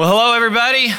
Well, hello, everybody.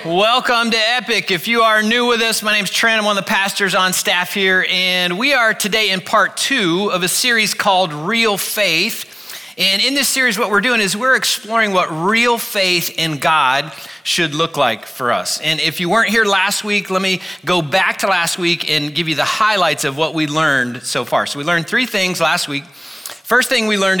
Welcome to Epic. If you are new with us, my name's Trent. I'm one of the pastors on staff here, and we are today in part two of a series called Real Faith. And in this series, what we're doing is we're exploring what real faith in God should look like for us. And if you weren't here last week, let me go back to last week and give you the highlights of what we learned so far. So, we learned three things last week. First thing we learned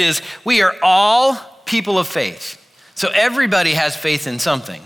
is we are all people of faith. So everybody has faith in something.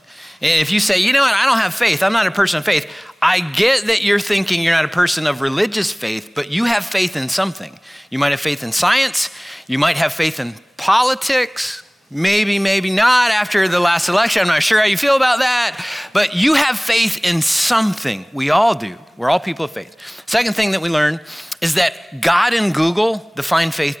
And if you say, you know what, I don't have faith, I'm not a person of faith, I get that you're thinking you're not a person of religious faith, but you have faith in something. You might have faith in science, you might have faith in politics, maybe, maybe not after the last election. I'm not sure how you feel about that, but you have faith in something. We all do. We're all people of faith. Second thing that we learned is that God and Google define faith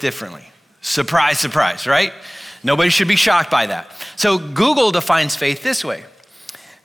differently. Surprise, surprise, right? Nobody should be shocked by that. So Google defines faith this way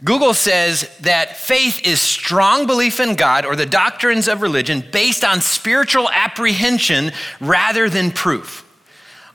Google says that faith is strong belief in God or the doctrines of religion based on spiritual apprehension rather than proof.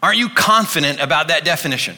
Aren't you confident about that definition?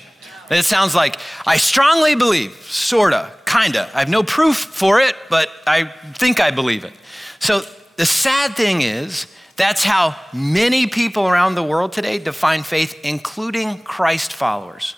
It sounds like I strongly believe, sorta, kinda. I have no proof for it, but I think I believe it. So the sad thing is, that's how many people around the world today define faith, including Christ followers.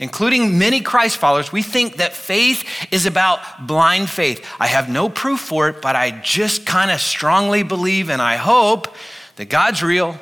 Including many Christ followers, we think that faith is about blind faith. I have no proof for it, but I just kind of strongly believe and I hope that God's real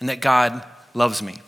and that God loves me.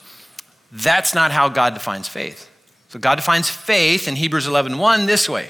That's not how God defines faith. So God defines faith in Hebrews 11:1 1 this way.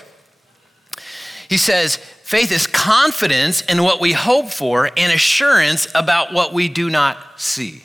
He says, Faith is confidence in what we hope for and assurance about what we do not see.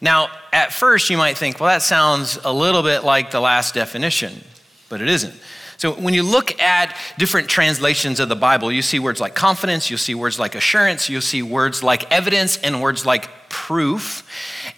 Now, at first, you might think, well, that sounds a little bit like the last definition, but it isn't. So, when you look at different translations of the Bible, you see words like confidence, you'll see words like assurance, you'll see words like evidence, and words like proof.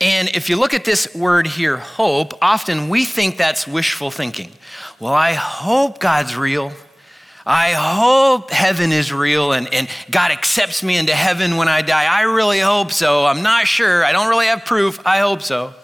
And if you look at this word here, hope, often we think that's wishful thinking. Well, I hope God's real. I hope heaven is real and, and God accepts me into heaven when I die. I really hope so. I'm not sure. I don't really have proof. I hope so.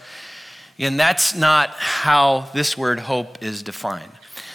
And that's not how this word hope is defined.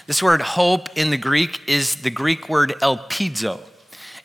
This word hope in the Greek is the Greek word elpizo.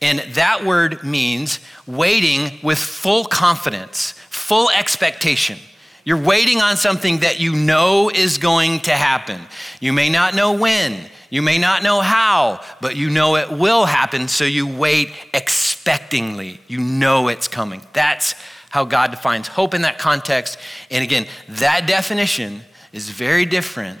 And that word means waiting with full confidence, full expectation. You're waiting on something that you know is going to happen. You may not know when, you may not know how, but you know it will happen, so you wait expectingly. You know it's coming. That's how God defines hope in that context. And again, that definition is very different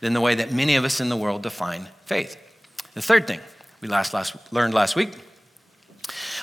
than the way that many of us in the world define faith. The third thing we last, last learned last week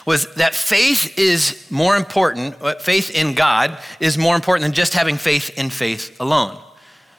was that faith is more important, uh, faith in God is more important than just having faith in faith alone.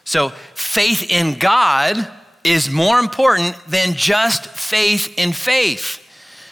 So, faith in God is more important than just faith in faith.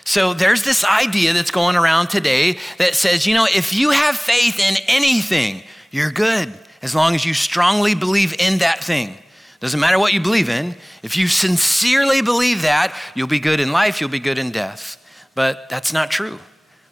So there's this idea that's going around today that says, you know, if you have faith in anything, you're good as long as you strongly believe in that thing. Doesn't matter what you believe in. If you sincerely believe that, you'll be good in life, you'll be good in death. But that's not true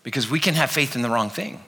because we can have faith in the wrong thing.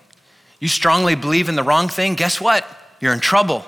You strongly believe in the wrong thing, guess what? You're in trouble.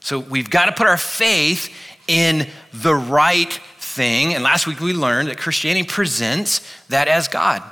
So we've got to put our faith in the right thing. And last week we learned that Christianity presents that as God.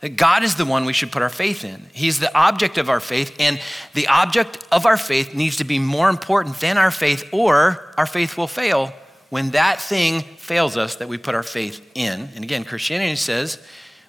That God is the one we should put our faith in. He's the object of our faith, and the object of our faith needs to be more important than our faith, or our faith will fail when that thing fails us that we put our faith in. And again, Christianity says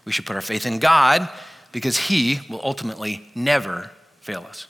we should put our faith in God because He will ultimately never fail us.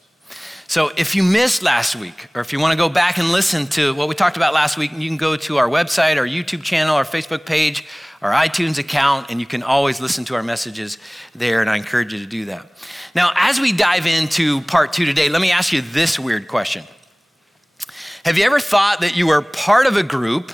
So if you missed last week, or if you want to go back and listen to what we talked about last week, you can go to our website, our YouTube channel, our Facebook page, our iTunes account, and you can always listen to our messages there, and I encourage you to do that. Now, as we dive into part two today, let me ask you this weird question. Have you ever thought that you were part of a group,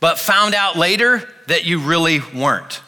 but found out later that you really weren't?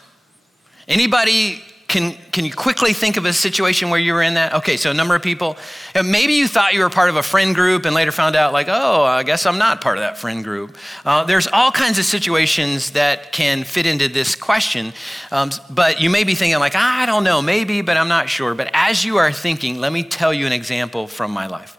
Anybody can, can you quickly think of a situation where you were in that? Okay, so a number of people. Maybe you thought you were part of a friend group and later found out, like, oh, I guess I'm not part of that friend group. Uh, there's all kinds of situations that can fit into this question. Um, but you may be thinking, like, I don't know, maybe, but I'm not sure. But as you are thinking, let me tell you an example from my life.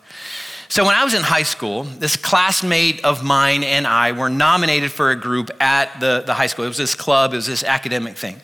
So, when I was in high school, this classmate of mine and I were nominated for a group at the, the high school. It was this club, it was this academic thing.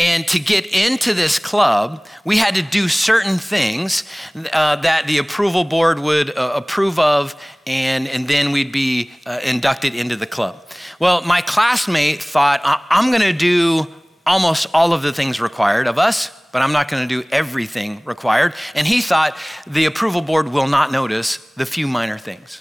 And to get into this club, we had to do certain things uh, that the approval board would uh, approve of, and, and then we'd be uh, inducted into the club. Well, my classmate thought, I'm to do almost all of the things required of us but I'm not to do everything required. And he thought the approval board will not notice the few minor things.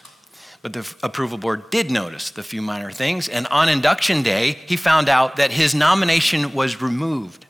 But the approval board did notice the few minor things. And on induction day, he found out that his nomination was removed.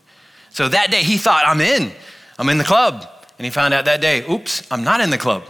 So that day, he thought, I'm in, I'm in the club. And he found out that day, oops, I'm not in the club.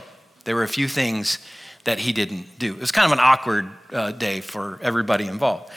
There were a few things that he didn't do. It was kind of an awkward uh, day for everybody involved.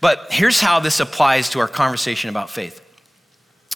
But here's how this applies to our conversation about faith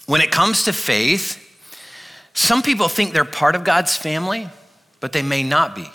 when it comes to faith, some people think they're part of God's family, but they may not be.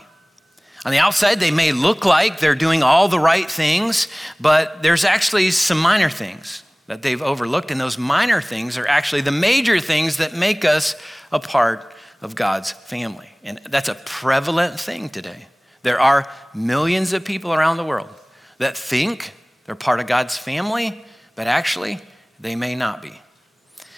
On the outside, they may look like they're doing all the right things, but there's actually some minor things that they've overlooked, and those minor things are actually the major things that make us a part of God's family. And that's a prevalent thing today. There are millions of people around the world that think they're part of God's family, but actually, they may not be.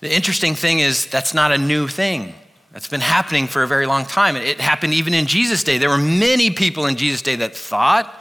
The interesting thing is, that's not a new thing. That's been happening for a very long time. It happened even in Jesus' day. There were many people in Jesus' day that thought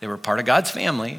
they were part of God's family,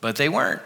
but they weren't.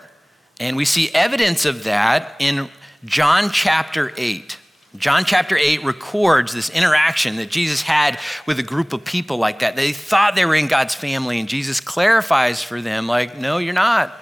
And we see evidence of that in John chapter 8. John chapter 8 records this interaction that Jesus had with a group of people like that. They thought they were in God's family, and Jesus clarifies for them, like, no, you're not.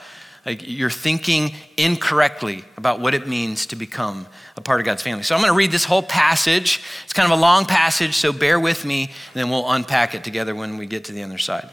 Like you're thinking incorrectly about what it means to become a part of God's family. So I'm going to read this whole passage. It's kind of a long passage, so bear with me, and then we'll unpack it together when we get to the other side.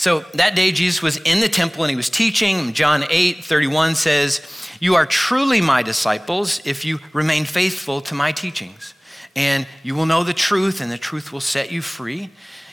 So that day, Jesus was in the temple and he was teaching. John 8 31 says, You are truly my disciples if you remain faithful to my teachings. And you will know the truth, and the truth will set you free.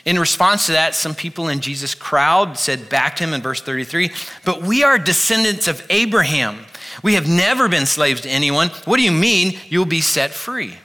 In response to that, some people in Jesus' crowd said back to him in verse 33 But we are descendants of Abraham. We have never been slaves to anyone. What do you mean you'll be set free?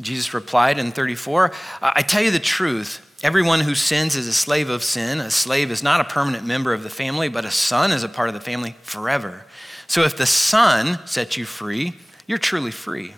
Jesus replied in 34 I tell you the truth. Everyone who sins is a slave of sin. A slave is not a permanent member of the family, but a son is a part of the family forever. So if the son sets you free, you're truly free.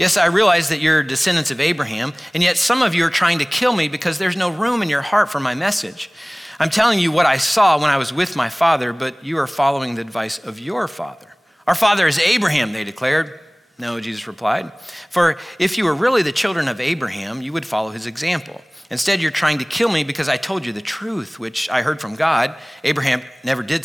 Yes, I realize that you're descendants of Abraham, and yet some of you are trying to kill me because there's no room in your heart for my message. I'm telling you what I saw when I was with my father, but you are following the advice of your father. Our father is Abraham, they declared. No, Jesus replied. For if you were really the children of Abraham, you would follow his example. Instead, you're trying to kill me because I told you the truth, which I heard from God. Abraham never did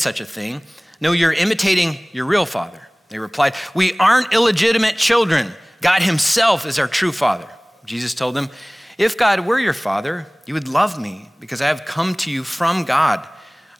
such a thing. No, you're imitating your real father. They replied, We aren't illegitimate children. God Himself is our true Father. Jesus told them, If God were your Father, you would love me because I have come to you from God.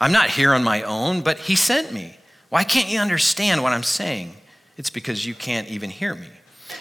I'm not here on my own, but He sent me. Why can't you understand what I'm saying? It's because you can't even hear me.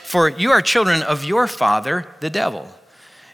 For you are children of your father, the devil,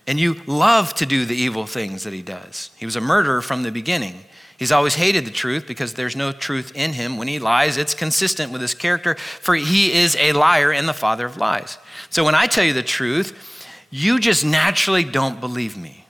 and you love to do the evil things that he does. He was a murderer from the beginning He's always hated the truth because there's no truth in him. When he lies, it's consistent with his character, for he is a liar and the father of lies. So when I tell you the truth, you just naturally don't believe me.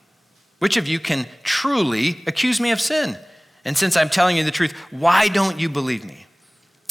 Which of you can truly accuse me of sin? And since I'm telling you the truth, why don't you believe me?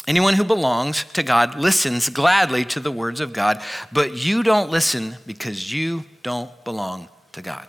Anyone who belongs to God listens gladly to the words of God, but you don't listen because you don't belong to God.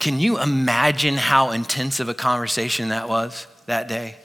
Can you imagine how intensive a conversation that was that day?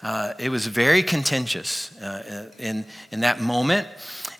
Uh, it was very contentious uh, in, in that moment.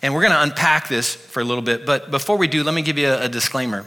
And we're going to unpack this for a little bit. But before we do, let me give you a, a disclaimer.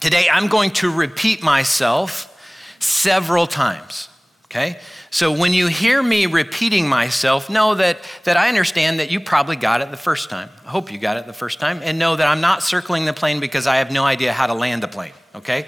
Today, I'm going to repeat myself several times, okay? So when you hear me repeating myself, know that, that I understand that you probably got it the first time. I hope you got it the first time. And know that I'm not circling the plane because I have no idea how to land the plane okay?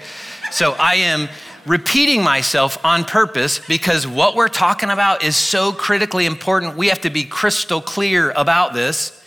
So I am repeating myself on purpose because what we're talking about is so critically important. We have to be crystal clear about this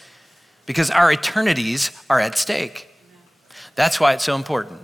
because our eternities are at stake. That's why it's so important.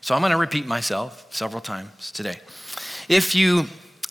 So I'm going to repeat myself several times today. If you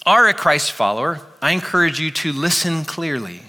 are a Christ follower, I encourage you to listen clearly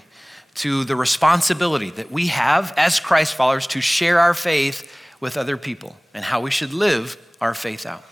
to the responsibility that we have as Christ followers to share our faith with other people and how we should live our faith out.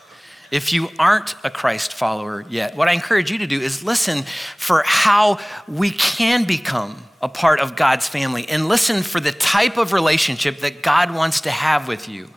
if you aren't a Christ follower yet, what I encourage you to do is listen for how we can become a part of God's family and listen for the type of relationship that God wants to have with you.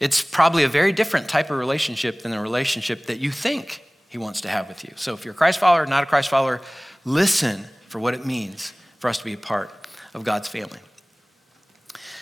It's probably a very different type of relationship than the relationship that you think He wants to have with you. So if you're a Christ follower, not a Christ follower, listen for what it means for us to be a part of God's family.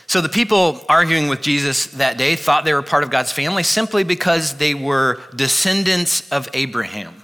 So the people arguing with Jesus that day thought they were part of God's family simply because they were descendants of Abraham.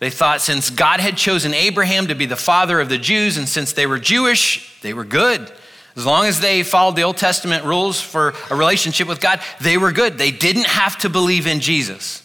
They thought since God had chosen Abraham to be the father of the Jews, and since they were Jewish, they were good. As long as they followed the Old Testament rules for a relationship with God, they were good. They didn't have to believe in Jesus.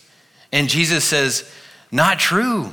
And Jesus says, Not true.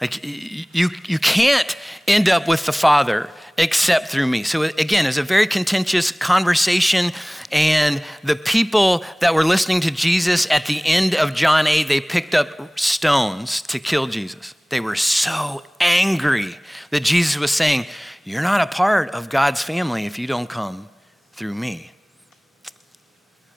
Like, you, you can't end up with the Father except through me. So, again, it's a very contentious conversation. And the people that were listening to Jesus at the end of John 8, they picked up stones to kill Jesus. They were so angry that Jesus was saying, You're not a part of God's family if you don't come through me.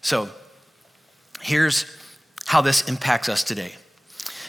So, here's how this impacts us today.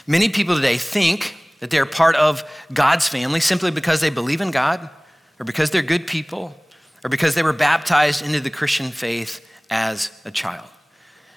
Many people today think that they're part of God's family simply because they believe in God or because they're good people, or because they were baptized into the Christian faith as a child.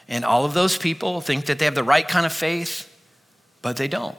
And all of those people think that they have the right kind of faith, but they don't.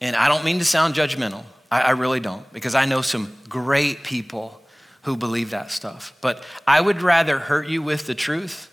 And I don't mean to sound judgmental, I, I really don't, because I know some great people who believe that stuff. But I would rather hurt you with the truth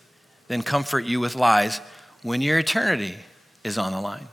than comfort you with lies when your eternity is on the line.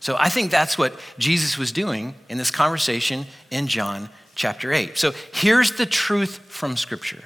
So I think that's what Jesus was doing in this conversation in John chapter 8. So here's the truth from Scripture.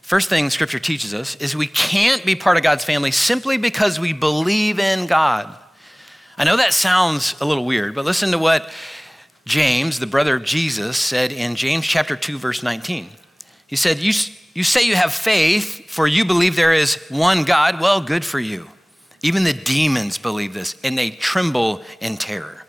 First thing Scripture teaches us is we can't be part of God's family simply because we believe in God. I know that sounds a little weird, but listen to what James, the brother of Jesus, said in James chapter 2, verse 19. He said, You, you say you have faith, for you believe there is one God. Well, good for you. Even the demons believe this, and they tremble in terror.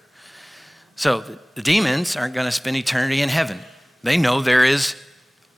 So the demons aren't going to spend eternity in heaven. They know there is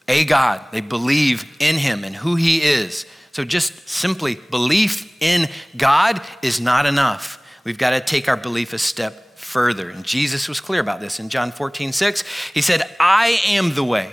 a God. They believe in him and who he is. So just simply belief in God is not enough. We've got to take our belief a step further. And Jesus was clear about this in John 14, 6. He said, I am the way,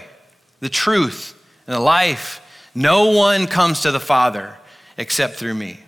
the truth, and the life. No one comes to the Father except through me.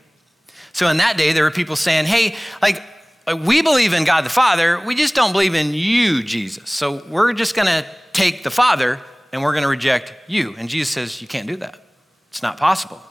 So in that day, there were people saying, hey, like, uh, we believe in God the Father, we just don't believe in you, Jesus. So we're just going to take the Father and we're going to reject you. And Jesus says, You can't do that. It's not possible.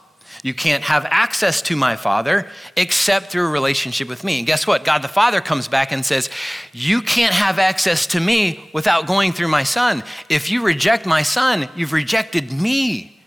You can't have access to my Father except through a relationship with me. And guess what? God the Father comes back and says, You can't have access to me without going through my Son. If you reject my Son, you've rejected me.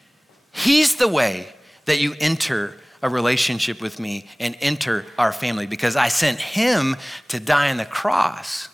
He's the way that you enter a relationship with me and enter our family because I sent him to die on the cross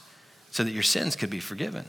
so that your sins could be forgiven,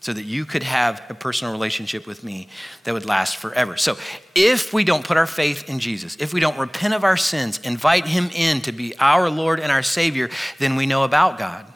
so that you could have a personal relationship with me that would last forever. So, if we don't put our faith in Jesus, if we don't repent of our sins, invite him in to be our Lord and our Savior, then we know about God,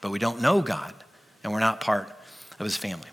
but we don't know God, and we're not part of his family.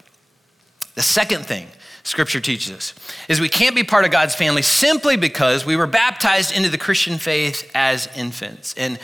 The second thing Scripture teaches us is we can't be part of God's family simply because we were baptized into the Christian faith as infants. And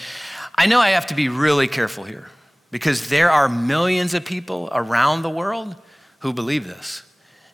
I know I have to be really careful here because there are millions of people around the world who believe this.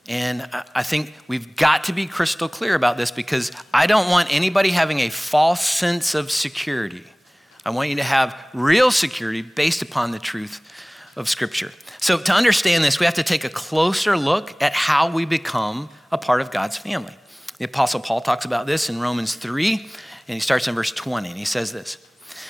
And I think we've got to be crystal clear about this because I don't want anybody having a false sense of security. I want you to have real security based upon the truth of Scripture. So, to understand this, we have to take a closer look at how we become a part of God's family. The Apostle Paul talks about this in Romans 3, and he starts in verse 20, and he says this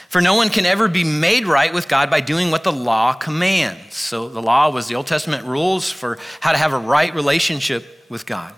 For no one can ever be made right with God by doing what the law commands. So, the law was the Old Testament rules for how to have a right relationship with God.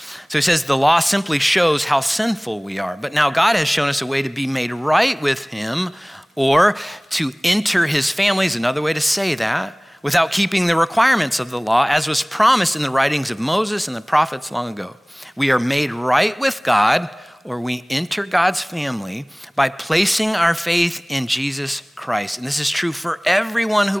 So he says the law simply shows how sinful we are. But now God has shown us a way to be made right with Him or to enter His family, is another way to say that without keeping the requirements of the law, as was promised in the writings of Moses and the prophets long ago. We are made right with God, or we enter God's family by placing our faith in Jesus Christ. And this is true for everyone who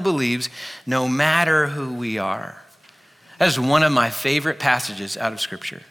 believes, no matter who we are. That is one of my favorite passages out of Scripture.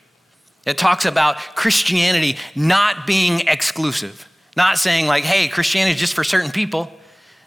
It talks about Christianity not being exclusive. Not saying, like, hey, Christianity is just for certain people,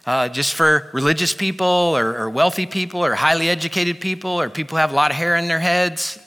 uh, just for religious people or, or wealthy people or highly educated people or people who have a lot of hair in their heads.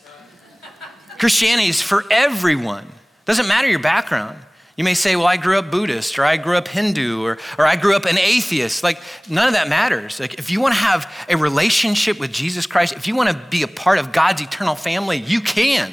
Christianity is for everyone. Doesn't matter your background. You may say, well, I grew up Buddhist, or I grew up Hindu, or, or I grew up an atheist. Like, none of that matters. Like, if you want to have a relationship with Jesus Christ, if you want to be a part of God's eternal family, you can.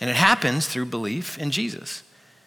And it happens through belief in Jesus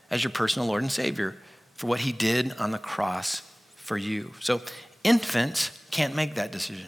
as your personal Lord and Savior for what he did on the cross for you. So, infants can't make that decision.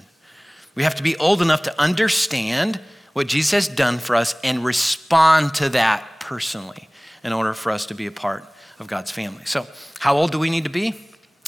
We have to be old enough to understand what Jesus has done for us and respond to that personally in order for us to be a part of God's family. So, how old do we need to be?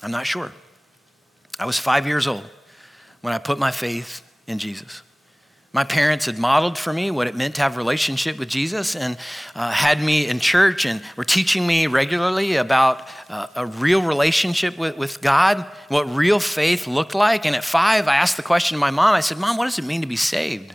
I'm not sure. I was five years old when I put my faith in Jesus. My parents had modeled for me what it meant to have a relationship with Jesus and uh, had me in church and were teaching me regularly about uh, a real relationship with, with God, what real faith looked like. And at five, I asked the question to my mom I said, Mom, what does it mean to be saved?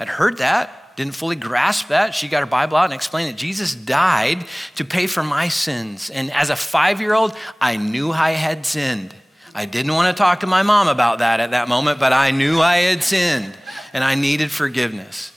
I'd heard that, didn't fully grasp that. She got her Bible out and explained that Jesus died to pay for my sins. And as a five year old, I knew I had sinned. I didn't want to talk to my mom about that at that moment, but I knew I had sinned and I needed forgiveness.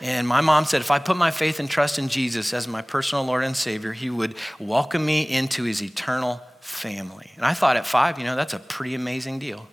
And my mom said, if I put my faith and trust in Jesus as my personal Lord and Savior, He would welcome me into His eternal family. And I thought at five, you know, that's a pretty amazing deal.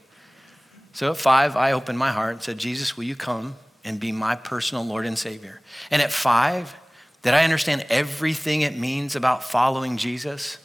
So at five, I opened my heart and said, Jesus, will you come and be my personal Lord and Savior. And at five, did I understand everything it means about following Jesus?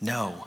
No.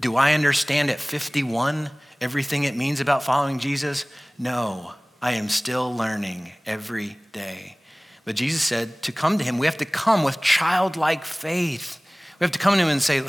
Do I understand at 51 everything it means about following Jesus? No. I am still learning every day. But Jesus said to come to him, we have to come with childlike faith. We have to come to him and say,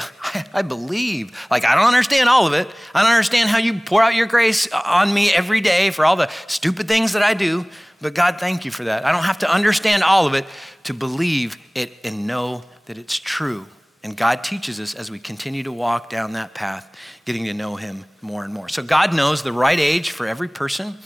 I believe. Like, I don't understand all of it. I don't understand how you pour out your grace on me every day for all the stupid things that I do. But God, thank you for that. I don't have to understand all of it to believe it and know that it's true. And God teaches us as we continue to walk down that path, getting to know Him more and more. So God knows the right age for every person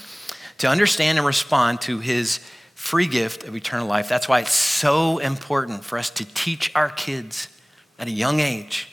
to understand and respond to His free gift of eternal life. That's why it's so important for us to teach our kids at a young age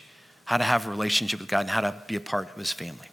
how to have a relationship with God and how to be a part of His family.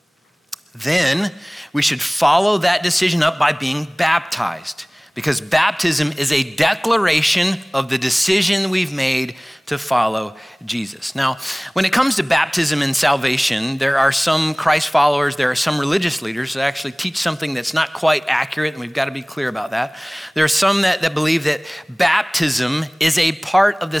Then we should follow that decision up by being baptized because baptism is a declaration of the decision we've made to follow Jesus. Now, when it comes to baptism and salvation, there are some Christ followers, there are some religious leaders that actually teach something that's not quite accurate, and we've got to be clear about that. There are some that, that believe that baptism is a part of the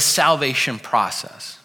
salvation process,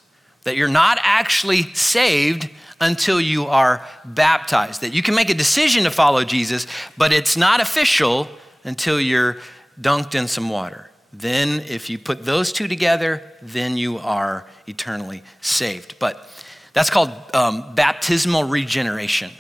that you're not actually saved until you are baptized. That you can make a decision to follow Jesus, but it's not official until you're dunked in some water. Then, if you put those two together, then you are eternally saved. But that's called um, baptismal regeneration.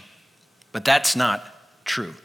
But that's not true.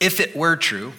If it were true,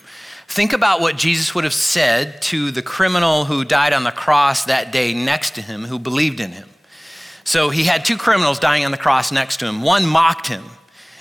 think about what Jesus would have said to the criminal who died on the cross that day next to him who believed in him. So he had two criminals dying on the cross next to him. One mocked him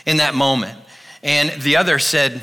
in that moment, and the other said,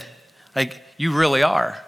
like, you really are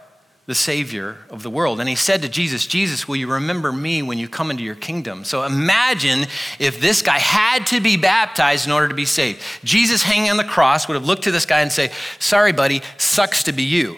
the savior of the world. And he said to Jesus, Jesus, will you remember me when you come into your kingdom? So imagine if this guy had to be baptized in order to be saved. Jesus hanging on the cross would have looked to this guy and say, sorry, buddy, sucks to be you.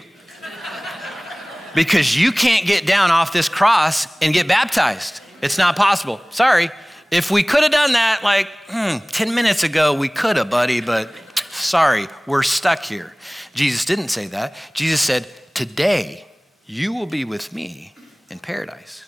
because you can't get down off this cross and get baptized. It's not possible. Sorry. If we could have done that like hmm, 10 minutes ago, we could have, buddy, but sorry, we're stuck here. Jesus didn't say that. Jesus said, Today you will be with me in paradise.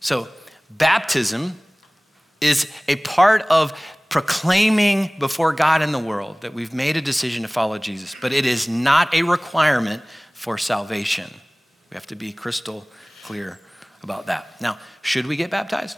So, baptism is a part of proclaiming before God and the world that we've made a decision to follow Jesus, but it is not a requirement for salvation. We have to be crystal clear about that. Now, should we get baptized?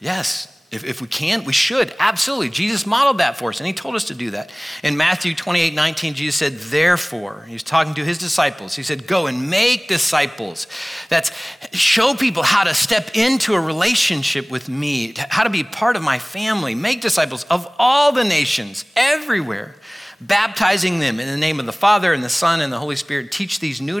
Yes. If, if we can, we should. Absolutely. Jesus modeled that for us, and he told us to do that. In Matthew 28 19, Jesus said, Therefore, he was talking to his disciples. He said, Go and make disciples. That's show people how to step into a relationship with me, how to be part of my family. Make disciples of all the nations, everywhere, baptizing them in the name of the Father and the Son and the Holy Spirit. Teach these new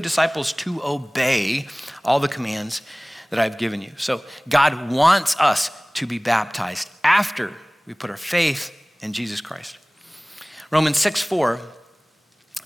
disciples to obey all the commands that I've given you. So God wants us to be baptized after we put our faith in Jesus Christ. Romans 6 4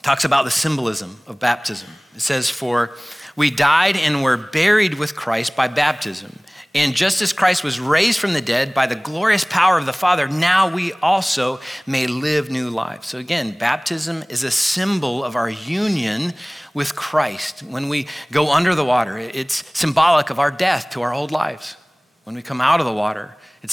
talks about the symbolism of baptism. It says, For we died and were buried with Christ by baptism. And just as Christ was raised from the dead by the glorious power of the Father, now we also may live new lives. So, again, baptism is a symbol of our union with Christ. When we go under the water, it's symbolic of our death to our old lives. When we come out of the water, it's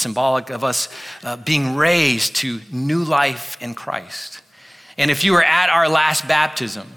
symbolic of us uh, being raised to new life in Christ. And if you were at our last baptism,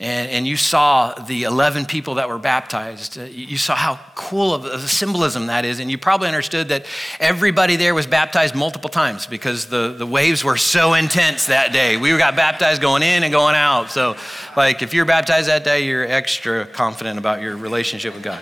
and, and you saw the 11 people that were baptized. Uh, you saw how cool of a symbolism that is, and you probably understood that everybody there was baptized multiple times because the, the waves were so intense that day. We got baptized going in and going out. So, like, if you're baptized that day, you're extra confident about your relationship with God.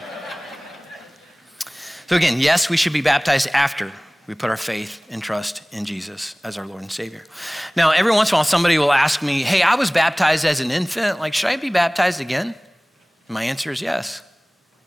So, again, yes, we should be baptized after we put our faith and trust in Jesus as our Lord and Savior. Now, every once in a while, somebody will ask me, Hey, I was baptized as an infant. Like, should I be baptized again? And my answer is yes.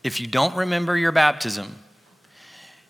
If you don't remember your baptism,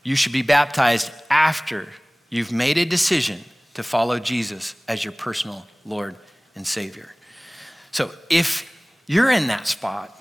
you should be baptized after you've made a decision to follow Jesus as your personal Lord and Savior. So, if you're in that spot,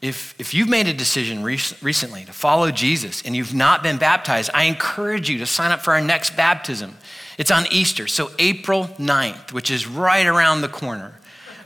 if, if you've made a decision recently to follow Jesus and you've not been baptized, I encourage you to sign up for our next baptism. It's on Easter, so April 9th, which is right around the corner.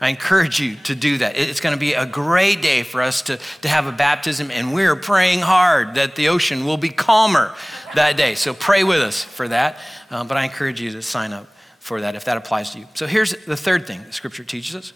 I encourage you to do that. It's going to be a great day for us to, to have a baptism, and we're praying hard that the ocean will be calmer that day. So pray with us for that. Uh, but I encourage you to sign up for that if that applies to you. So here's the third thing the scripture teaches us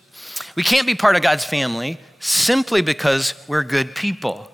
we can't be part of God's family simply because we're good people.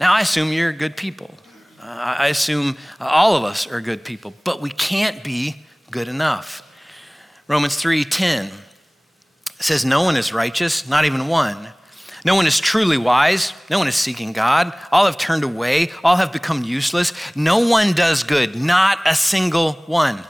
Now, I assume you're good people. Uh, I assume all of us are good people, but we can't be good enough. Romans 3:10 says no one is righteous, not even one. No one is truly wise. No one is seeking God. All have turned away. All have become useless. No one does good, not a single one.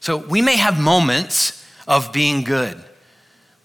So we may have moments of being good.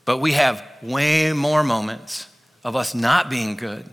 But we have way more moments of us not being good.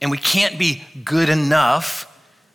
And we can't be good enough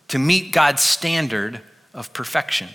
to meet God's standard of perfection.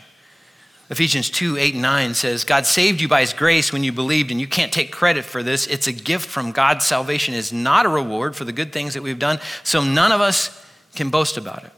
Ephesians 2 8 and 9 says, God saved you by his grace when you believed, and you can't take credit for this. It's a gift from God. Salvation is not a reward for the good things that we've done, so none of us can boast about it.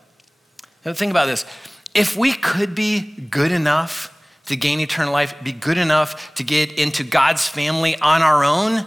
Now, think about this. If we could be good enough to gain eternal life, be good enough to get into God's family on our own,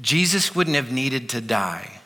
Jesus wouldn't have needed to die,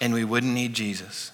and we wouldn't need Jesus.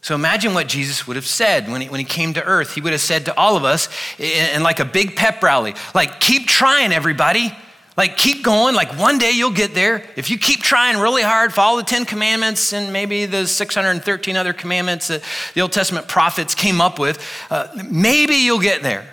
So imagine what Jesus would have said when he, when he came to earth. He would have said to all of us in, in like a big pep rally, like, keep trying, everybody. Like, keep going. Like, one day you'll get there. If you keep trying really hard, follow the Ten Commandments and maybe the 613 other commandments that the Old Testament prophets came up with, uh, maybe you'll get there.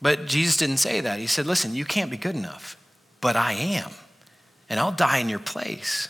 But Jesus didn't say that. He said, Listen, you can't be good enough, but I am. And I'll die in your place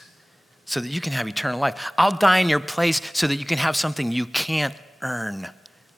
so that you can have eternal life. I'll die in your place so that you can have something you can't earn.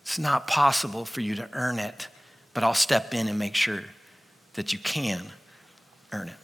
It's not possible for you to earn it, but I'll step in and make sure that you can earn it.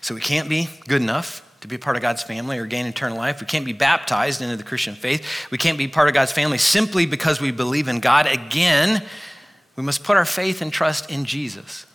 So we can't be good enough to be a part of God's family or gain eternal life. We can't be baptized into the Christian faith. We can't be part of God's family simply because we believe in God. Again, we must put our faith and trust in Jesus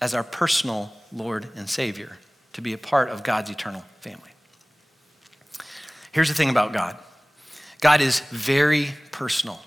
as our personal Lord and Savior to be a part of God's eternal family. Here's the thing about God God is very personal,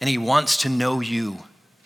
and He wants to know you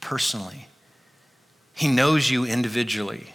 personally. He knows you individually.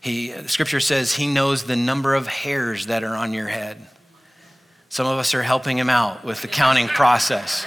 He, scripture says he knows the number of hairs that are on your head. Some of us are helping him out with the counting process.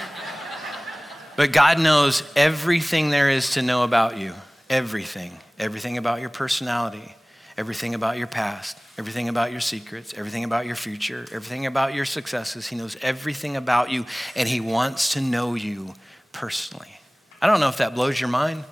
But God knows everything there is to know about you. Everything. Everything about your personality, everything about your past, everything about your secrets, everything about your future, everything about your successes. He knows everything about you, and He wants to know you personally. I don't know if that blows your mind.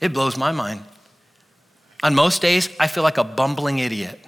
It blows my mind. On most days, I feel like a bumbling idiot.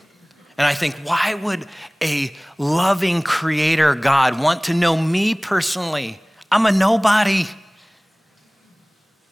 And I think, why would a loving creator God want to know me personally? I'm a nobody.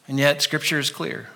And yet, Scripture is clear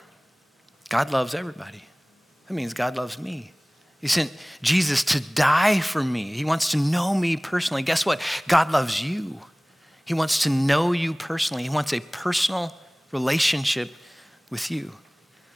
God loves everybody. That means God loves me. He sent Jesus to die for me. He wants to know me personally. Guess what? God loves you. He wants to know you personally. He wants a personal relationship with you.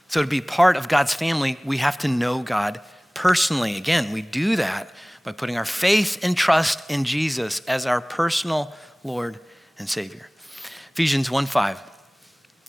So, to be part of God's family, we have to know God personally. Again, we do that by putting our faith and trust in Jesus as our personal Lord and Savior. Ephesians 1 5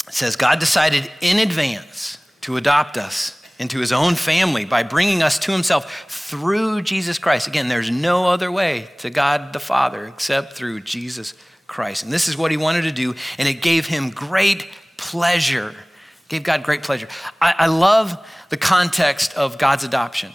says, God decided in advance to adopt us into his own family by bringing us to himself through Jesus Christ. Again, there's no other way to God the Father except through Jesus Christ. And this is what he wanted to do, and it gave him great pleasure. Gave God great pleasure. I, I love the context of God's adoption.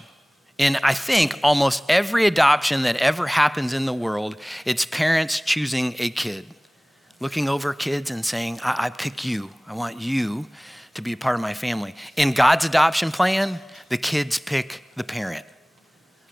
In I think almost every adoption that ever happens in the world, it's parents choosing a kid, looking over kids and saying, I, I pick you. I want you to be a part of my family. In God's adoption plan, the kids pick the parent.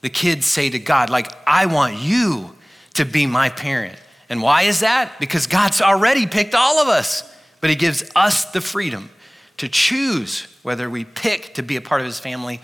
The kids say to God, like, I want you to be my parent. And why is that? Because God's already picked all of us, but He gives us the freedom to choose whether we pick to be a part of His family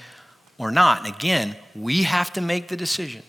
or not. And again, we have to make the decision.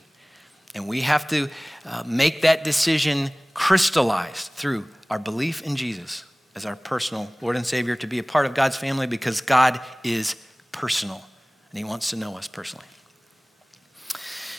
And we have to uh, make that decision crystallized through our belief in Jesus as our personal Lord and Savior, to be a part of God's family because God is personal and He wants to know us personally.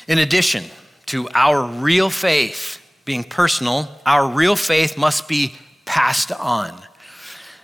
In addition to our real faith being personal, our real faith must be passed on.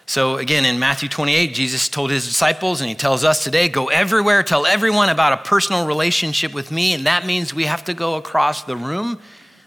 So, again, in Matthew 28, Jesus told his disciples, and he tells us today go everywhere, tell everyone about a personal relationship with me. And that means we have to go across the room,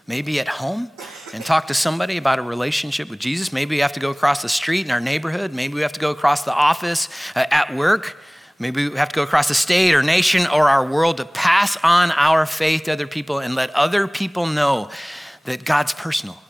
maybe at home, and talk to somebody about a relationship with Jesus. Maybe we have to go across the street in our neighborhood. Maybe we have to go across the office uh, at work. Maybe we have to go across the state or nation or our world to pass on our faith to other people and let other people know that God's personal.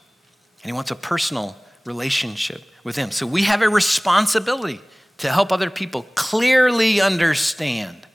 And He wants a personal relationship with Him. So we have a responsibility to help other people clearly understand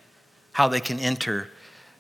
how they can enter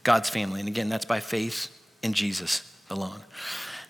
God's family. And again, that's by faith in Jesus alone.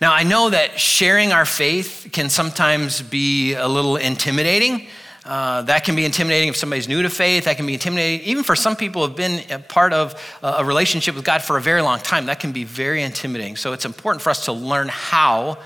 Now, I know that sharing our faith can sometimes be a little intimidating. Uh, that can be intimidating if somebody's new to faith. That can be intimidating, even for some people who have been a part of a relationship with God for a very long time. That can be very intimidating. So it's important for us to learn how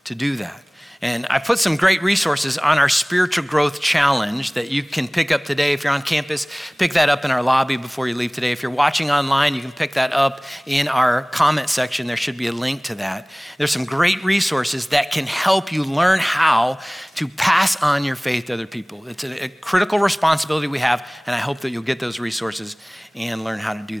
to do that. And I put some great resources on our spiritual growth challenge that you can pick up today. If you're on campus, pick that up in our lobby before you leave today. If you're watching online, you can pick that up in our comment section. There should be a link to that. There's some great resources that can help you learn how to pass on your faith to other people. It's a, a critical responsibility we have, and I hope that you'll get those resources and learn how to do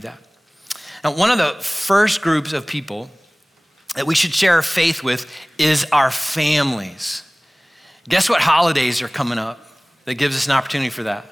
that. Now, one of the first groups of people that we should share our faith with is our families. Guess what holidays are coming up that gives us an opportunity for that?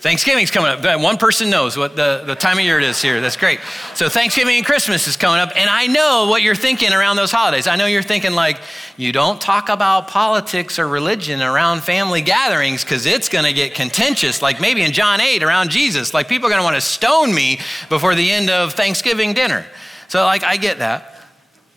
Thanksgiving's coming up. One person knows what the, the time of year it is here. That's great. So Thanksgiving and Christmas is coming up, and I know what you're thinking around those holidays. I know you're thinking like, you don't talk about politics or religion around family gatherings because it's going to get contentious. Like maybe in John 8 around Jesus, like people are going to want to stone me before the end of Thanksgiving dinner. So, like, I get that.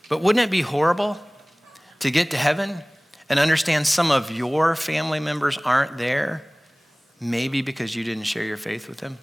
But wouldn't it be horrible to get to heaven and understand some of your family members aren't there, maybe because you didn't share your faith with them?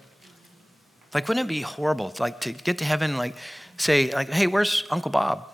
Like, wouldn't it be horrible, like, to get to heaven, like, say, like, hey, where's Uncle Bob?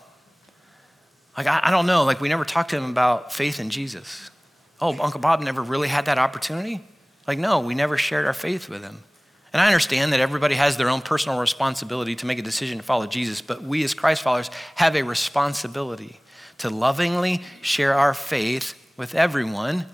Like, I, I don't know. Like, we never talked to him about faith in Jesus. Oh, Uncle Bob never really had that opportunity? Like, no, we never shared our faith with him. And I understand that everybody has their own personal responsibility to make a decision to follow Jesus, but we as Christ followers have a responsibility to lovingly share our faith with everyone.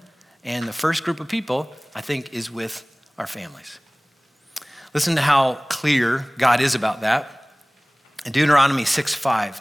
And the first group of people, I think, is with our families. Listen to how clear God is about that. In Deuteronomy 6 5.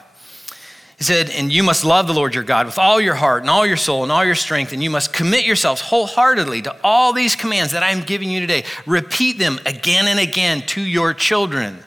He said, And you must love the Lord your God with all your heart and all your soul and all your strength, and you must commit yourselves wholeheartedly to all these commands that I am giving you today. Repeat them again and again to your children.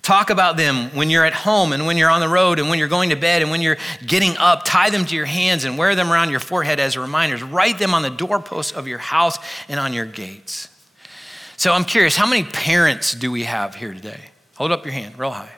Talk about them when you're at home and when you're on the road and when you're going to bed and when you're getting up. Tie them to your hands and wear them around your forehead as reminders. Write them on the doorposts of your house and on your gates. So I'm curious, how many parents do we have here today? Hold up your hand real high.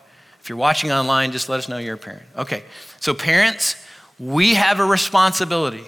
If you're watching online, just let us know you're a parent. Okay, so parents, we have a responsibility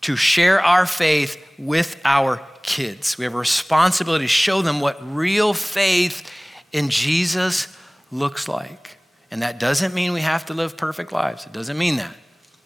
to share our faith with our kids. We have a responsibility to show them what real faith in Jesus looks like. And that doesn't mean we have to live perfect lives. It doesn't mean that.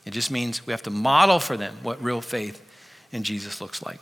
It just means we have to model for them what real faith in Jesus looks like.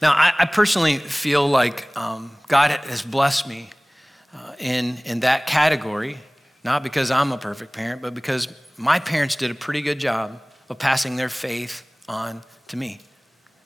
Now, I, I personally feel like um, God has blessed me uh, in, in that category, not because I'm a perfect parent, but because my parents did a pretty good job of passing their faith on to me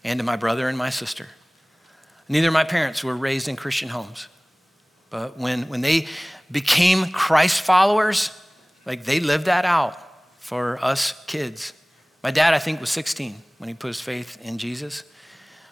and to my brother and my sister. Neither of my parents were raised in Christian homes. But when, when they became Christ followers, like they lived that out for us kids. My dad, I think, was 16 when he put his faith in Jesus.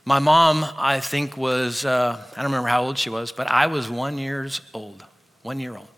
My mom, I think, was, uh, I don't remember how old she was, but I was one years old, one year old,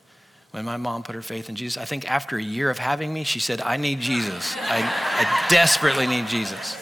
when my mom put her faith in Jesus. I think after a year of having me, she said, I need Jesus. I, I desperately need Jesus.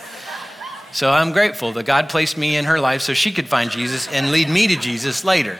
So I'm grateful that God placed me in her life so she could find Jesus and lead me to Jesus later.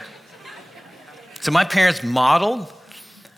So my parents modeled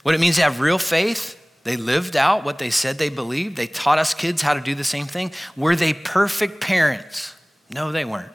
what it means to have real faith. They lived out what they said they believed. They taught us kids how to do the same thing. Were they perfect parents? No, they weren't.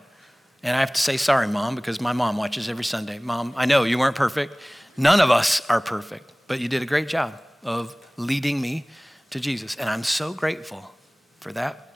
And I have to say sorry, mom, because my mom watches every Sunday. Mom, I know you weren't perfect. None of us are perfect, but you did a great job of leading me to Jesus. And I'm so grateful for that.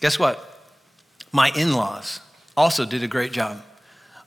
Guess what? My in laws also did a great job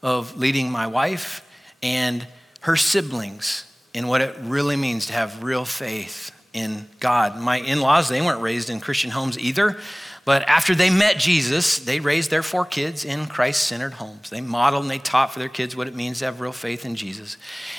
of leading my wife and her siblings in what it really means to have real faith in God. My in laws, they weren't raised in Christian homes either, but after they met Jesus, they raised their four kids in Christ centered homes. They modeled and they taught for their kids what it means to have real faith in Jesus.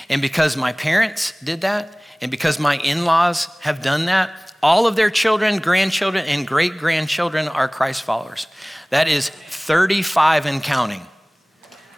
And because my parents did that, and because my in laws have done that, all of their children, grandchildren, and great grandchildren are Christ followers. That is 35 and counting.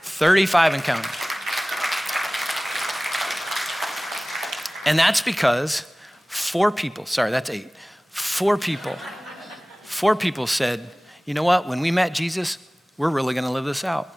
35 and counting. And that's because four people, sorry, that's eight, four people, four people said, you know what, when we met Jesus, we're really gonna live this out.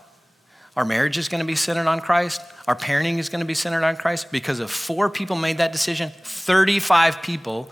Our marriage is gonna be centered on Christ. Our parenting is gonna be centered on Christ. Because if four people made that decision, 35 people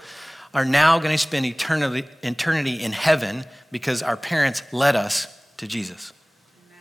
are now gonna spend eternity, eternity in heaven because our parents led us to Jesus.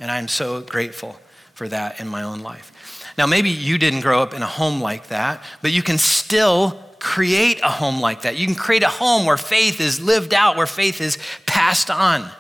And I'm so grateful for that in my own life. Now, maybe you didn't grow up in a home like that, but you can still create a home like that. You can create a home where faith is lived out, where faith is passed on.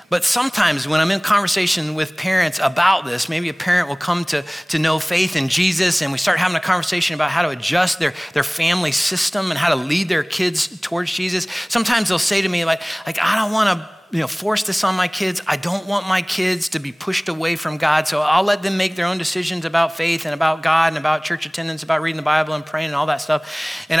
But sometimes when I'm in conversation with parents about this, maybe a parent will come to, to know faith in Jesus and we start having a conversation about how to adjust their, their family system and how to lead their kids towards Jesus. Sometimes they'll say to me, like, like I don't want to you know, force this on my kids. I don't want my kids to be pushed away from God. So I'll let them make their own decisions about faith and about God and about church attendance, about reading the Bible and praying and all that stuff. And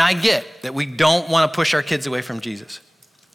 I get that we don't want to push our kids away from Jesus,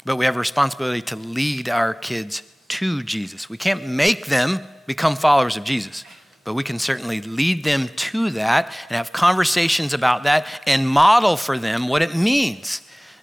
but we have a responsibility to lead our kids to Jesus. We can't make them become followers of Jesus, but we can certainly lead them to that and have conversations about that and model for them what it means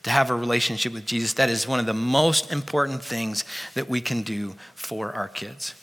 to have a relationship with Jesus. That is one of the most important things that we can do for our kids.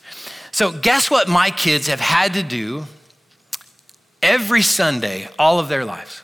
So, guess what my kids have had to do every Sunday, all of their lives?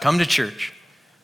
Come to church.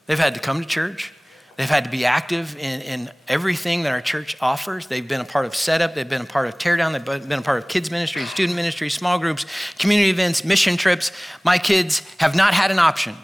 They've had to come to church. They've had to be active in, in everything that our church offers. They've been a part of setup, they've been a part of teardown, they've been a part of kids' ministry, student ministry, small groups, community events, mission trips. My kids have not had an option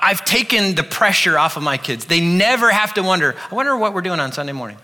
I've taken the pressure off of my kids. They never have to wonder, I wonder what we're doing on Sunday morning.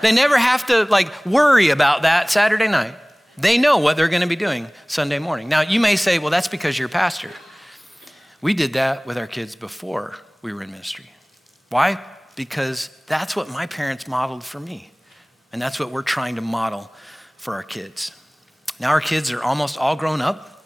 they never have to like worry about that Saturday night. They know what they're going to be doing Sunday morning. Now, you may say, well, that's because you're a pastor. We did that with our kids before we were in ministry. Why? Because that's what my parents modeled for me. And that's what we're trying to model for our kids. Now, our kids are almost all grown up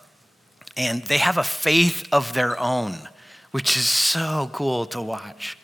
and they have a faith of their own, which is so cool to watch.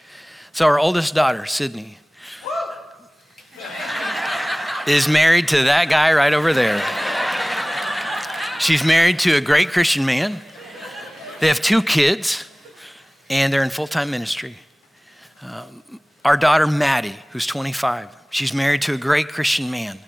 So, our oldest daughter, Sydney, is married to that guy right over there. She's married to a great Christian man. They have two kids, and they're in full time ministry. Um, our daughter, Maddie, who's 25, she's married to a great Christian man,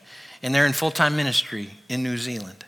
and they're in full time ministry in New Zealand.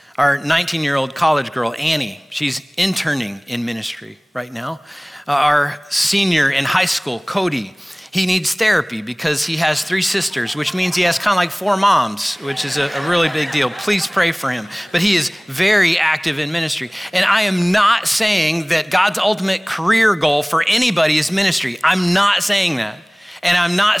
Our 19 year old college girl, Annie, she's interning in ministry right now. Uh, our senior in high school, Cody, He needs therapy because he has three sisters, which means he has kind of like four moms, which is a, a, really big deal. Please pray for him. But he is very active in ministry. And I am not saying that God's ultimate career goal for anybody is ministry. I'm not saying that. And I'm not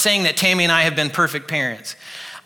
saying that Tammy and I have been perfect parents.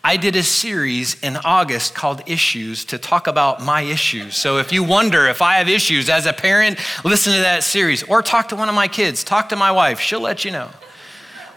I did a series in August called Issues to talk about my issues. So if you wonder if I have issues as a parent, listen to that series or talk to one of my kids, talk to my wife. She'll let you know.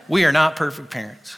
We are not perfect parents,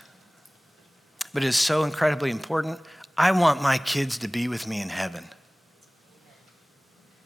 but it is so incredibly important. I want my kids to be with me in heaven.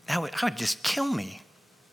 That would, that would just kill me.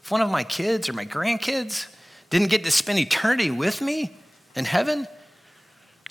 If one of my kids or my grandkids didn't get to spend eternity with me in heaven,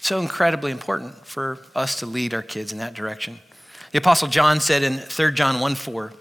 so incredibly important for us to lead our kids in that direction. The Apostle John said in 3 John 1 4,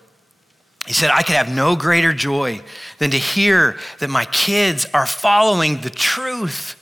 he said, I could have no greater joy than to hear that my kids are following the truth.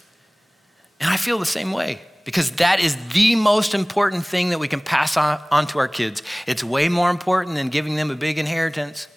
And I feel the same way because that is the most important thing that we can pass on, on to our kids. It's way more important than giving them a big inheritance,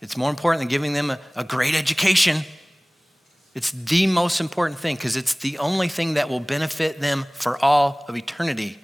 it's more important than giving them a, a great education. It's the most important thing because it's the only thing that will benefit them for all of eternity.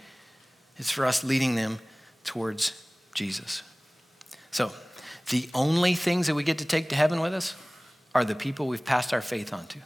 It's for us leading them towards Jesus. So, the only things that we get to take to heaven with us are the people we've passed our faith on to.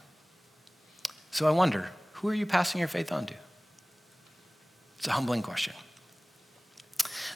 So I wonder, who are you passing your faith on to? It's a humbling question.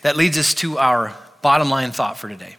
That leads us to our bottom line thought for today.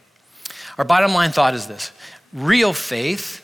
Our bottom line thought is this real faith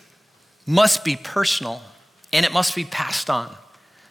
must be personal and it must be passed on.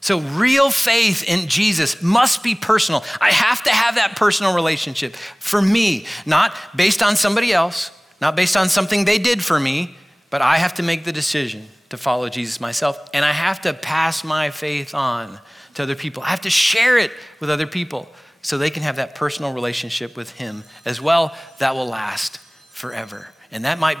So, real faith in Jesus must be personal. I have to have that personal relationship for me, not based on somebody else, not based on something they did for me, but I have to make the decision to follow Jesus myself. And I have to pass my faith on to other people. I have to share it with other people so they can have that personal relationship with Him as well that will last forever. And that might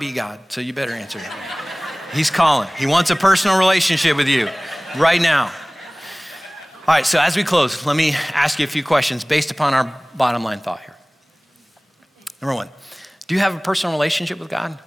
be God, so you better answer that. He's calling. He wants a personal relationship with you right now. All right, so as we close, let me ask you a few questions based upon our bottom line thought here. Number one, do you have a personal relationship with God?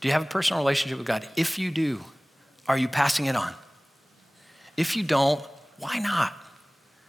Do you have a personal relationship with God? If you do, are you passing it on? If you don't, why not?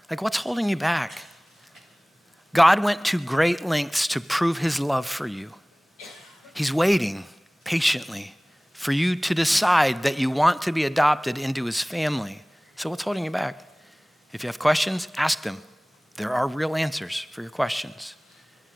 Like, what's holding you back? God went to great lengths to prove his love for you. He's waiting patiently for you to decide that you want to be adopted into his family. So, what's holding you back? If you have questions, ask them. There are real answers for your questions.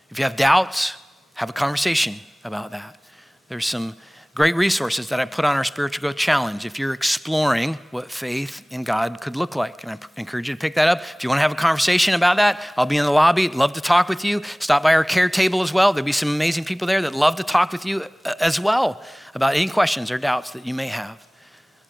If you have doubts, have a conversation about that. There's some great resources that I put on our spiritual growth challenge if you're exploring what faith in God could look like. And I encourage you to pick that up. If you want to have a conversation about that, I'll be in the lobby. Love to talk with you. Stop by our care table as well. There'll be some amazing people there that love to talk with you uh, as well about any questions or doubts that you may have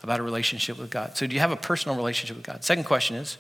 about a relationship with God. So, do you have a personal relationship with God? Second question is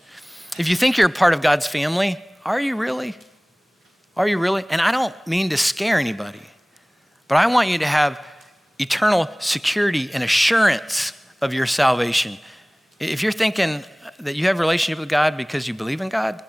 if you think you're part of God's family, are you really? Are you really? And I don't mean to scare anybody. But I want you to have eternal security and assurance of your salvation. If you're thinking that you have a relationship with God because you believe in God,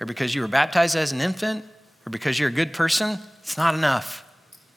or because you were baptized as an infant, or because you're a good person, it's not enough.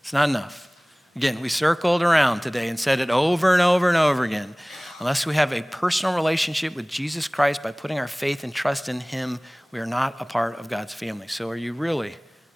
It's not enough. Again, we circled around today and said it over and over and over again. Unless we have a personal relationship with Jesus Christ by putting our faith and trust in Him, we are not a part of God's family. So, are you really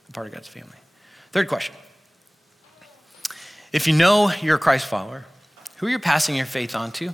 a part of God's family? Third question if you know you're a Christ follower, who are you passing your faith on to?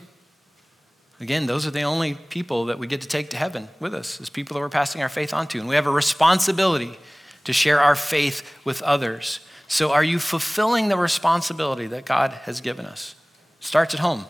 Again, those are the only people that we get to take to heaven with us, as people that we're passing our faith on to. And we have a responsibility to share our faith with others. So, are you fulfilling the responsibility that God has given us? It starts at home,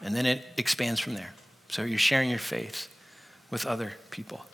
and then it expands from there. So, you're sharing your faith with other people.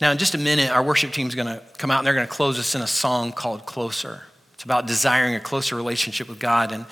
Now, in just a minute, our worship team is going to come out and they're going to close us in a song called Closer. It's about desiring a closer relationship with God. And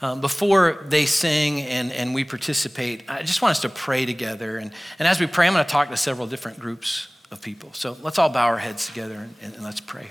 um, before they sing and, and we participate, I just want us to pray together. And, and as we pray, I'm going to talk to several different groups of people. So let's all bow our heads together and, and, let's pray.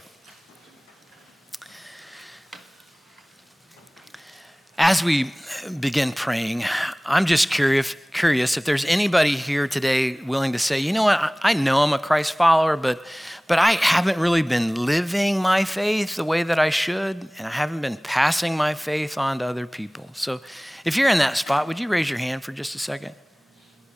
As we begin praying, I'm just curious, curious if there's anybody here today willing to say, you know what, I know I'm a Christ follower, but but I haven't really been living my faith the way that I should, and I haven't been passing my faith on to other people. So if you're in that spot, would you raise your hand for just a second?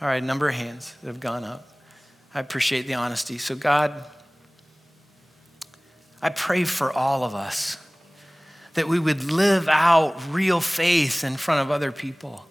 All right, a number of hands that have gone up. I appreciate the honesty. So, God, I pray for all of us that we would live out real faith in front of other people.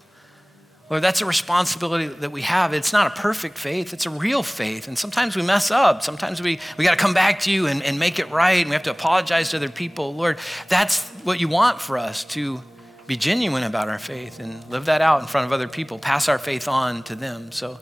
Lord, that's a responsibility that we have. It's not a perfect faith, it's a real faith. And sometimes we mess up. Sometimes we, we got to come back to you and, and make it right, and we have to apologize to other people. Lord, that's what you want for us to be genuine about our faith and live that out in front of other people, pass our faith on to them. So,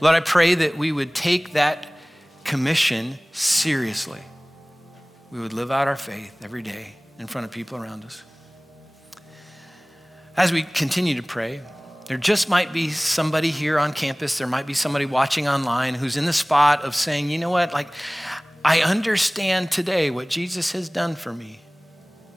Lord, I pray that we would take that commission seriously. We would live out our faith every day in front of people around us. As we continue to pray, there just might be somebody here on campus, there might be somebody watching online who's in the spot of saying, you know what, like, I understand today what Jesus has done for me.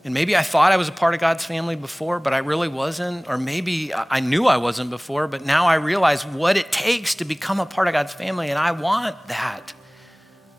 And maybe I thought I was a part of God's family before, but I really wasn't. Or maybe I knew I wasn't before, but now I realize what it takes to become a part of God's family, and I want that.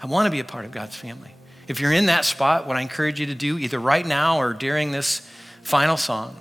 I want to be a part of God's family. If you're in that spot, what I encourage you to do, either right now or during this final song,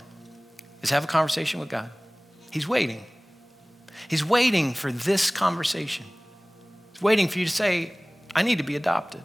is have a conversation with God. He's waiting. He's waiting for this conversation. He's waiting for you to say, I need to be adopted.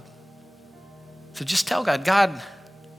So just tell God, God,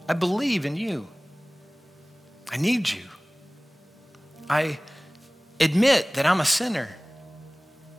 I believe in you. I need you. I admit that I'm a sinner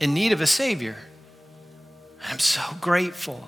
in need of a Savior. I'm so grateful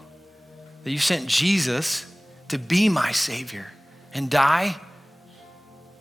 that you sent Jesus to be my Savior and die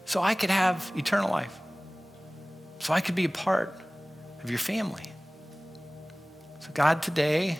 so I could have eternal life, so I could be a part of your family. So, God, today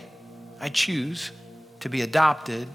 I choose to be adopted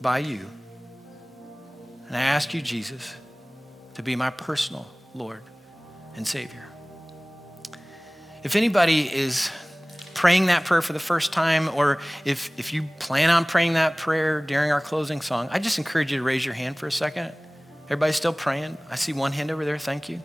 by you. And I ask you, Jesus, to be my personal Lord and Savior. If anybody is praying that prayer for the first time, or if, if you plan on praying that prayer during our closing song, I just encourage you to raise your hand for a second. Everybody still praying? I see one hand over there. Thank you.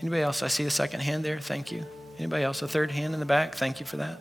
Anybody else? I see a second hand there. Thank you. Anybody else? A third hand in the back? Thank you for that.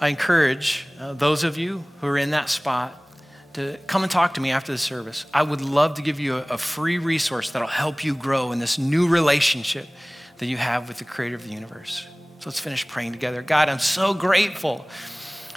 I encourage uh, those of you who are in that spot to come and talk to me after the service. I would love to give you a, a free resource that'll help you grow in this new relationship that you have with the creator of the universe. So let's finish praying together. God, I'm so grateful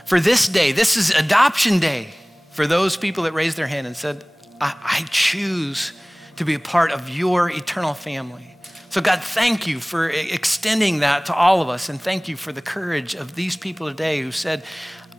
for this day. This is adoption day for those people that raised their hand and said, I, I choose to be a part of your eternal family. So, God, thank you for extending that to all of us. And thank you for the courage of these people today who said,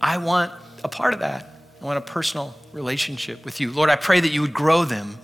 I want a part of that. I want a personal relationship with you. Lord, I pray that you would grow them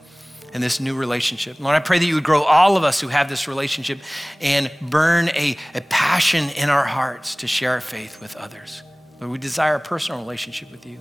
in this new relationship. Lord, I pray that you would grow all of us who have this relationship and burn a, a passion in our hearts to share our faith with others. Lord, we desire a personal relationship with you.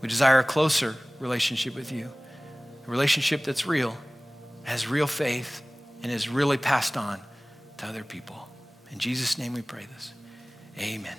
We desire a closer relationship with you, a relationship that's real, has real faith, and is really passed on to other people. In Jesus' name we pray this. Amen.